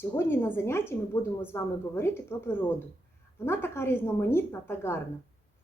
Сьогодні на занятті ми будемо з вами говорити про природу. Вона така різноманітна та гарна.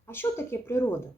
А що таке природа?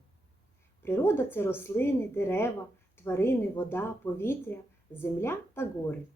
Природа це рослини, дерева, тварини, вода, повітря, земля та гори.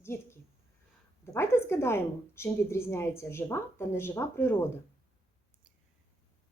Дітки, давайте згадаємо, чим відрізняється жива та нежива природа.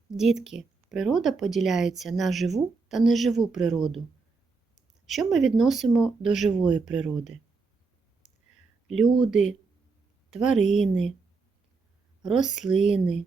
Дітки, природа поділяється на живу та неживу природу. Що ми відносимо до живої природи? Люди, тварини, рослини,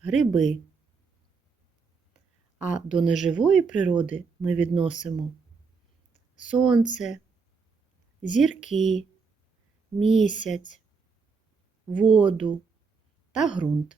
гриби. А до неживої природи ми відносимо сонце, зірки, місяць, воду та ґрунт.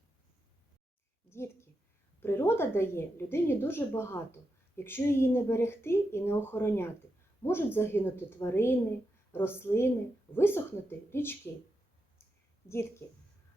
Дітки, природа дає людині дуже багато. Якщо її не берегти і не охороняти, можуть загинути тварини, рослини, висохнути річки. Дітки,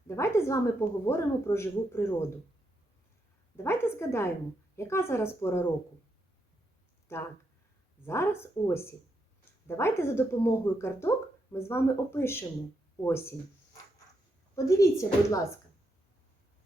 давайте з вами поговоримо про живу природу. Давайте згадаємо, яка зараз пора року? Так, зараз осінь. Давайте за допомогою карток ми з вами опишемо осінь. Подивіться, будь ласка,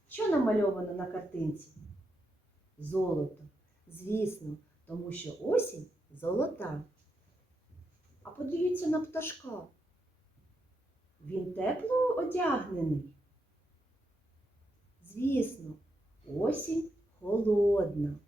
що намальовано на картинці? Золото. Звісно, тому що осінь золота. А подивіться на пташка. Він тепло одягнений. Звісно, осінь холодна.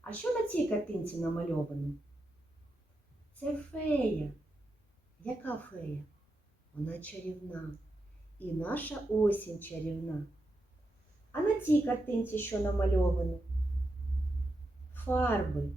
А що на цій картинці намальовано? Це фея. Яка фея? Вона чарівна. І наша осінь чарівна. А на цій картинці що намальовано? Фарби,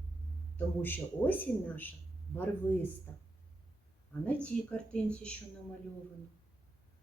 тому що осінь наша барвиста. А на цій картинці що намальовано?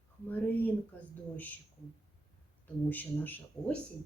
Хмаринка з дощиком, тому що наша осінь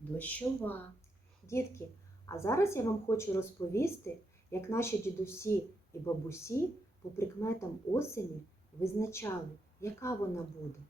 дощова. Дітки, а зараз я вам хочу розповісти, як наші дідусі і бабусі по прикметам осені визначали, яка вона буде.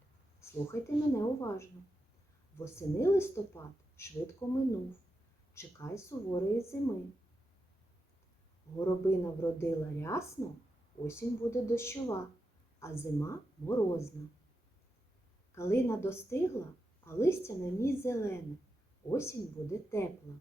Слухайте мене уважно. Восени листопад швидко минув, чекай суворої зими. Горобина вродила рясно, осінь буде дощова, а зима морозна. Калина достигла, а листя на ній зелене, осінь буде тепла.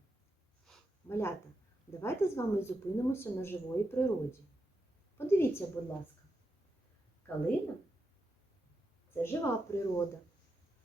Малята, давайте з вами зупинимося на живої природі. Подивіться, будь ласка, калина це жива природа.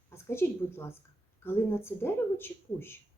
А скажіть, будь ласка, калина це дерево чи кущ?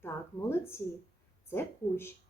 Так, молодці, це кущ.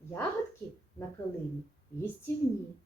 Ягодки на калині їстівні.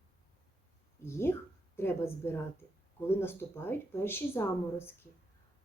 Їх треба збирати, коли наступають перші заморозки.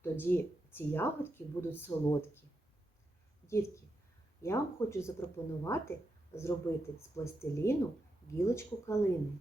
Тоді ці ягодки будуть солодкі. Дітки, я вам хочу запропонувати зробити з пластиліну гілочку калини.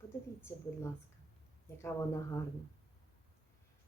Подивіться, будь ласка, яка вона гарна.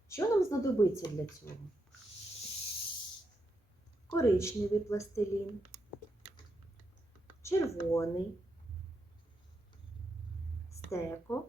Що нам знадобиться для цього? Коричневий пластилін, червоний, стеко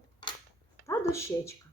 та дощечка.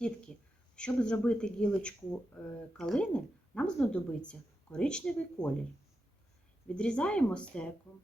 Дітки, щоб зробити гілочку е, калини, нам знадобиться коричневий колір. Відрізаємо стеко,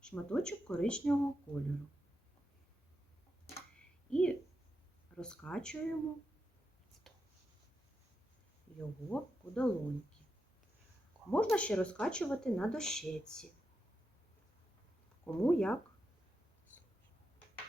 шматочок коричневого кольору і розкачуємо його у долоньки. Можна ще розкачувати на дощечці. Кому як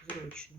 зручно.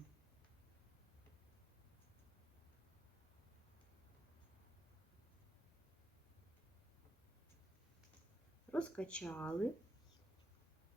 Розкачали,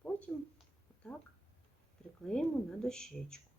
потім отак приклеїмо на дощечку.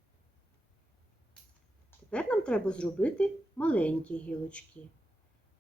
Тепер нам треба зробити маленькі гілочки.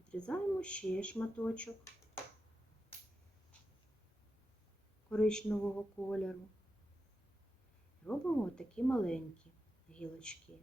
Відрізаємо ще шматочок коричневого кольору. Робимо отакі маленькі гілочки.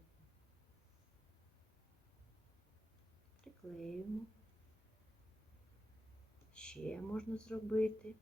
Приклеюємо. Ще можна зробити.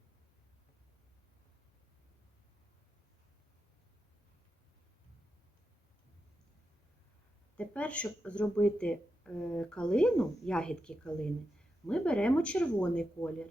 Тепер, щоб зробити е, калину, ягідки калини, ми беремо червоний колір.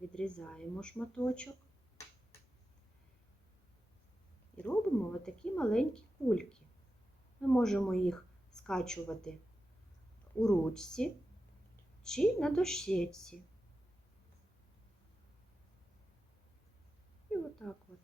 Відрізаємо шматочок. І робимо отакі маленькі кульки. Ми можемо їх скачувати у ручці чи на дощечці. І отак от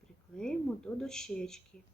приклеїмо до дощечки.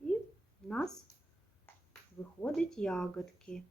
І в нас виходять ягодки.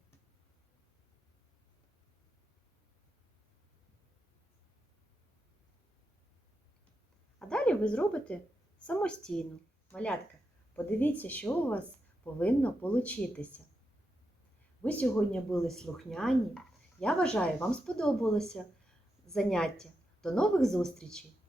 А далі ви зробите самостійно. Малятка, подивіться, що у вас повинно получитися. Ви сьогодні були слухняні. Я вважаю, вам сподобалося заняття. До нових зустрічей!